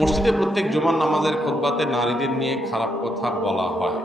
মসজিদে প্রত্যেক জুমার নামাজের খোদবাতে নারীদের নিয়ে খারাপ কথা বলা হয়।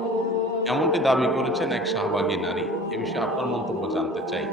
এমনটি দাবি করেছেন এক শাহবাগী নারী। এ বিষয়ে আপনার মন্তব্য জানতে চাই।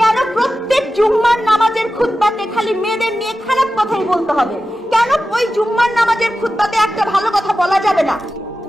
কেন প্রত্যেক জুম্মার নামাজের খুতবাতে খালি মেয়েদের নিয়ে খারাপ কথাই বলতে হবে? কেন ওই জুম্মার নামাজের খুতবাতে একটা ভালো কথা বলা যাবে না?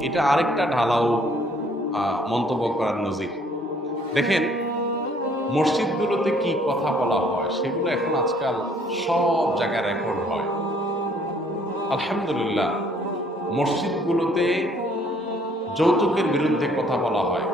এটা আরেকটা ঢালাও মন্তব্য করার নজির। দেখেন মসজিদগুলোতে কি কথা বলা হয় সেগুলো এখন আজকাল সব জায়গায় রেকর্ড হয়। আলহামদুলিল্লাহ, মসজিদগুলোতে যৌতুকের বিরুদ্ধে কথা বলা হয়।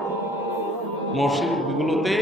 মসজিদগুলোতে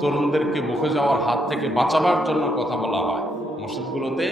তরুণদেরকে মুখে যাওয়ার হাত থেকে বাঁচাবার জন্য কথা বলা হয়। মসজিদগুলোতে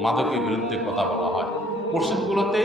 মাদকের বিরুদ্ধে কথা বলা হয়। মসজিদগুলোতে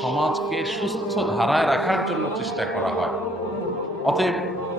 সমাজকে সুস্থ ধারায় রাখার জন্য চেষ্টা করা হয়। অতএব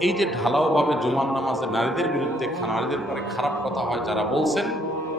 এই যে ঢালাওভাবে জুমার নামাজে নারীদের বিরুদ্ধে নারীদের পরে খারাপ কথা হয় যারা বলছেন,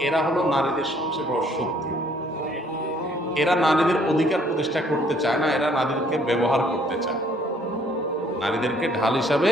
এরা হলো নারীদের সবচেয়ে বড় শক্তি এরা নারীদের অধিকার প্রতিষ্ঠা করতে চায় না, এরা নারীদেরকে ব্যবহার করতে চায়। নারীদেরকে ঢাল হিসাবে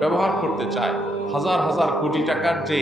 ব্যবহার করতে চায়। হাজার হাজার কোটি টাকার যে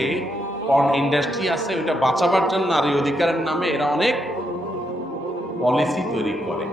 পর্ন ইন্ডাস্ট্রি আছে, ওইটা বাঁচাবার জন্য নারী অধিকারের নামে এরা অনেক পলিসি তৈরি করে।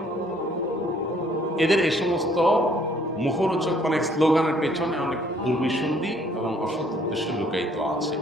এদের এ সমস্ত মুখরোচক অনেক স্লোগানের পেছনে অনেক দুর্বিসন্ধি এবং অসৎ উদ্দেশ্য লুকায়িত আছে।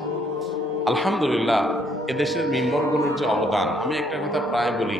আলহামদুলিল্লাহ, এদেশের মেম্বরগুলোর যে অবদান, আমি একটা কথা প্রায় বলি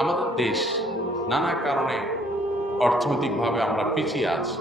আমাদের দেশ নানা কারণে অর্থনৈতিকভাবে আমরা পিছিয়ে আছি।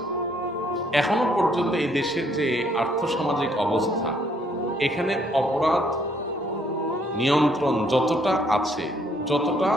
এখনও পর্যন্ত এই দেশের যে আর্থসামাজিক অবস্থা, এখানে অপরাধ নিয়ন্ত্রণ যতটা আছে, যতটা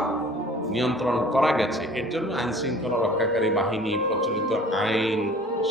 নিয়ন্ত্রণ করা গেছে, এর জন্য আইন শৃঙ্খলা রক্ষাকারী বাহিনী, প্রচলিত আইন,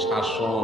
শাসন,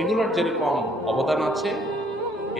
এগুলোর যেরকম অবদান আছে,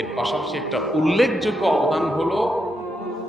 এর পাশাপাশি একটা উল্লেখযোগ্য অবদান হলো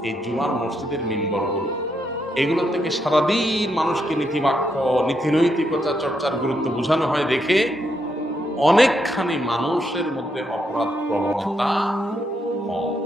এই জুমার মসজিদের মিম্বরগুলো। এগুলো থেকে সারাদিন মানুষকে নীতিবাক্য, নীতিনৈতিকতা চর্চার গুরুত্ব বোঝানো হয় দেখে অনেকখানি মানুষের মধ্যে অপরাধ প্রবণতা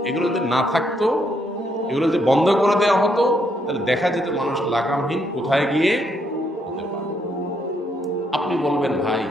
এগুলো যদি না থাকতো, এগুলো যদি বন্ধ করে দেওয়া হতো, তাহলে দেখা যেত মানুষ লাগামহীন কোথায় গিয়ে হতে পারে। আপনি বলবেন, ভাই,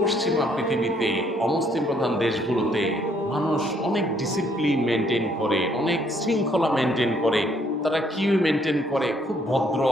পশ্চিমা পৃথিবীতে অমুসলিম প্রধান দেশগুলোতে মানুষ অনেক ডিসিপ্লিন মেনটেন করে, অনেক শৃঙ্খলা মেনটেন করে তারা কিউ মেনটেন করে? খুব ভদ্র।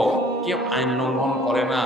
কেউ আইন লঙ্ঘন করে না।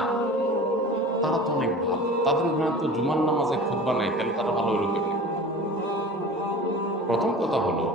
তারা তো অনেক ভালো। তাদের ওখানে তো জুমার নামাজে খুতবা নাই, তাহলে তারা ভালো কেমনি? প্রথম কথা হলো,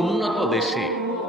উন্নত দেশে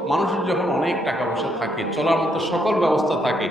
মানুষের যখন অনেক টাকা পয়সা থাকে, চলার মতো সকল ব্যবস্থা থাকে,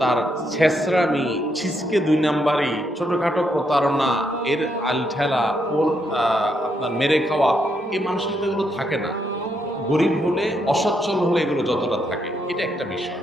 তার ছেসরামি ছিসকে দুই নাম্বারই, ছোটোখাটো প্রতারণা, এর আলঠেলা ওর আপনার মেরে খাওয়া, এই মানুষের থাকে না। গরিব হলে, অসচ্ছল হলে এগুলো যতটা থাকে, এটা একটা বিষয়।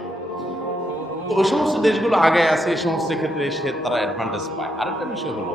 তো ওই সমস্ত দেশগুলো আগে আছে, এই সমস্ত ক্ষেত্রে সে তারা অ্যাডভান্টেজ পায়। আরেকটা বিষয় হলো,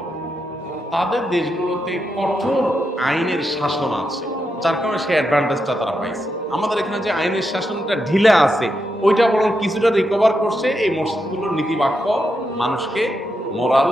তাদের দেশগুলোতে কঠোর আইনের শাসন আছে, যার কারণে সেই অ্যাডভান্টেজটা তারা পাইছে। আমাদের এখানে যে আইনের শাসনটা ঢিলে আছে, ওইটা বরং কিছুটা রিকভার করছে এই মসজিদগুলোর নীতিবাক্য মানুষকে মোরাল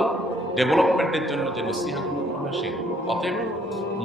ডেভেলপমেন্টের জন্য যে নসিহাগুলো করা হয় সেগুলো। অতএব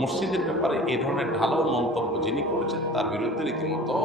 মসজিদের ব্যাপারে এ ধরনের ঢালাও মন্তব্য যিনি করেছেন, তার বিরুদ্ধে রীতিমতো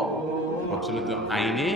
প্রচলিত আইনে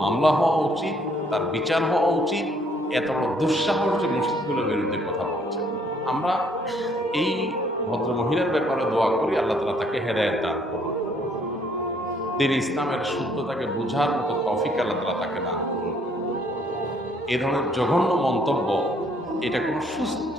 মামলা হওয়া উচিত, তার বিচার হওয়া উচিত, এত বড় দুঃসাহস যে মসজিদগুলোর বিরুদ্ধে কথা বলছে আমরা এই ভদ্র মহিলার ব্যাপারে দোয়া করি, আল্লাহ তালা তাকে হেদায়ত দান করুন। তিনি ইসলামের শুদ্ধতাকে বোঝার মতো তফিক আল্লাহ তালা তাকে দান করুন। এ ধরনের জঘন্য মন্তব্য এটা কোনো সুস্থ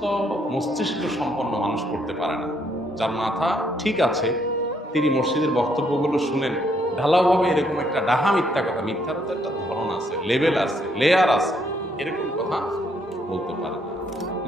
মস্তিষ্ক সম্পন্ন মানুষ করতে পারে না। যার মাথা ঠিক আছে, তিনি মসজিদের বক্তব্যগুলো শুনেন। ঢালাওভাবে এরকম একটা ডাহা মিথ্যা কথা মিথ্যার তো একটা ধরন আছে, লেভেল আছে লেয়ার আছে, এরকম কথা বলতে পারে না।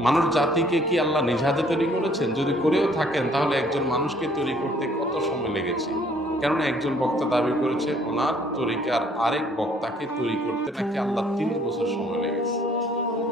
মানুষ জাতিকে কি আল্লাহ নিজ হাতে তৈরি করেছেন? যদি করেও থাকেন, তাহলে একজন মানুষকে তৈরি করতে কত সময় লেগেছে? কেননা একজন বক্তা দাবি করেছে, ওনার তরিকার আরেক বক্তাকে তৈরি করতে নাকি আল্লাহ তিরিশ বছর সময় লেগেছে।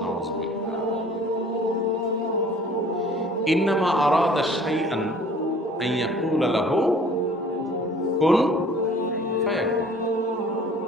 নাউজুবিল্লাহ। ইন্নামা আরাদা শাইআন আন ইয়াকুলা লাহু কুন ফায়াকুন।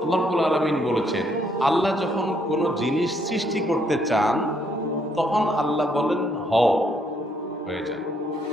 আল্লাহ রাব্বুল আলামিন বলেছেন, আল্লাহ যখন কোনো জিনিস সৃষ্টি করতে চান, তখন আল্লাহ বলেন হ, হয়ে যায়।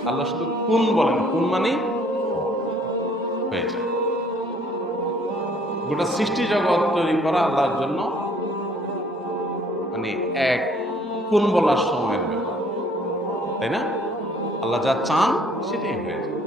আল্লাহ শুধু কোন বলেন, কোন মানে হয়ে যায়। গোটা সৃষ্টি জগৎ তৈরি করা আল্লাহর জন্য মানে এক, কোন বলার সময়ের তাই না? আল্লাহ যা চান সেটাই হয়ে যায়।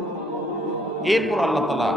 এরপর আল্লাহ তালা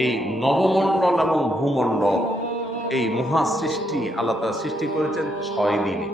এই নবমণ্ডল এবং ভূমণ্ডল, এই মহা সৃষ্টি আল্লাহ তালা সৃষ্টি করেছেন ছয় দিনে।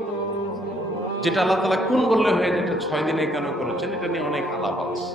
যেটা আল্লাহ তালা কোন বললে হয়ে যেটা ছয় দিনে কেন করেছেন, এটা নিয়ে অনেক আলাপ আছে।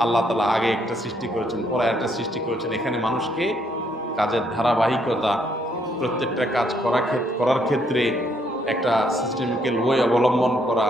আল্লাহ তালা আগে একটা সৃষ্টি করেছেন, পরে একটা সৃষ্টি করেছেন। এখানে মানুষকে কাজের ধারাবাহিকতা, প্রত্যেকটা কাজ করা করার ক্ষেত্রে একটা সিস্টেমিক্যাল ওয়ে অবলম্বন করা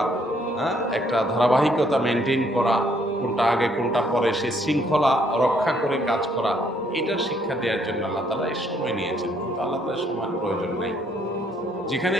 হ্যাঁ? একটা ধারাবাহিকতা মেনটেন করা, কোনটা আগে, কোনটা পরে, সে শৃঙ্খলা রক্ষা করে কাজ করা এটার শিক্ষা দেওয়ার জন্য আল্লাহ তালা এই সময় নিয়েছেন। কিন্তু আল্লাহ তালার সময়ের প্রয়োজন নেই। যেখানে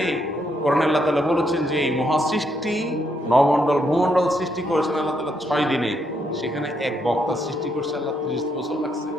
করোনা আল্লাহ তালা বলেছেন যে এই মহাসৃষ্টি, নবমণ্ডল, ভূমণ্ডল সৃষ্টি করেছেন আল্লাহ তালা ছয় দিনে, সেখানে এক বক্তা সৃষ্টি করছে আল্লাহ, ত্রিশ বছর লাগছে।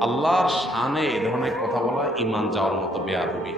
আল্লাহর শানে এ ধরনের কথা বলা ইমান যাওয়ার মতো বেয়াদবি,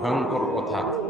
ভয়ঙ্কর কথা।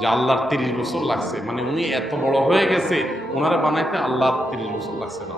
যে আল্লাহর তিরিশ বছর লাগছে। মানে উনি এত বড় হয়ে গেছে ওনারা বানাইতে আল্লাহর তিরিশ বছর লাগছে না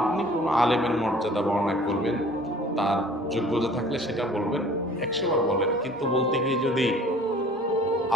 আপনি কোনো আলেমের মর্যাদা বর্ণনা করবেন, তার যোগ্যতা থাকলে সেটা বলবেন? একশো বার বলেন, কিন্তু বলতে গিয়ে যদি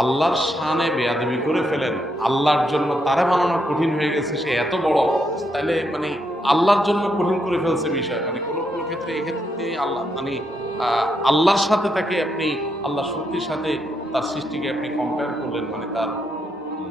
আল্লাহর শানে বেয়াদবি করে ফেলেন, আল্লাহর জন্য তারা বানানো কঠিন হয়ে গেছে, সে এত বড় তাহলে মানে আল্লাহর জন্য কঠিন করে ফেলছে বিষয়। মানে কোনো কোনো ক্ষেত্রে এক্ষেত্রে আল্লাহ মানে আল্লাহর সাথে তাকে আপনি আল্লাহ শক্তির সাথে তার সৃষ্টিকে আপনি কম্পেয়ার করলেন মানে তার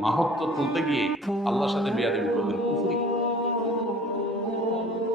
মাহত্ব তুলতে গিয়ে আল্লাহর সাথে বেয়াদবি করলেন। কুফুরি।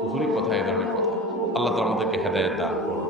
কুফুরি কথা, এ ধরনের কথা। আল্লাহ তালা আমাদেরকে হেদায়ত দান করুন।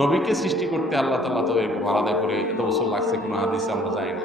নবীকে সৃষ্টি করতে আল্লাহ তালা তো এরকম আলাদা করে এত বছর লাগছে, কোনো হাদিসে আমরা যাই না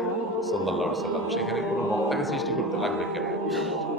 সাল্লাহ সাল্লাম সেখানে কোনো বক্তাকে সৃষ্টি করতে লাগবে কেন?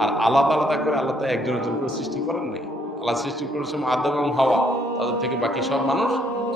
আর আলাদা আলাদা করে আল্লাহ তো একজন একজন করে সৃষ্টি করেন নাই। আল্লাহ সৃষ্টি করেছেন আদম এবং হাওয়া, তাদের থেকে বাকি সব মানুষ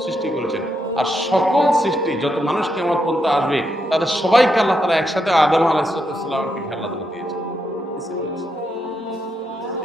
সৃষ্টি করেছেন। আর সকল সৃষ্টি, যত মানুষকে আমার পর্যন্ত আসবে, তাদের সবাইকে আল্লাহ তারা একসাথে আদম আলাহিসামকে পিঠে তালা দিয়েছে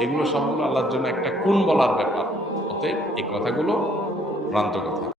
এগুলো সবগুলো আল্লাহর জন্য একটা কোন বলার ব্যাপার। অতএব এই কথাগুলো ভ্রান্ত কথা।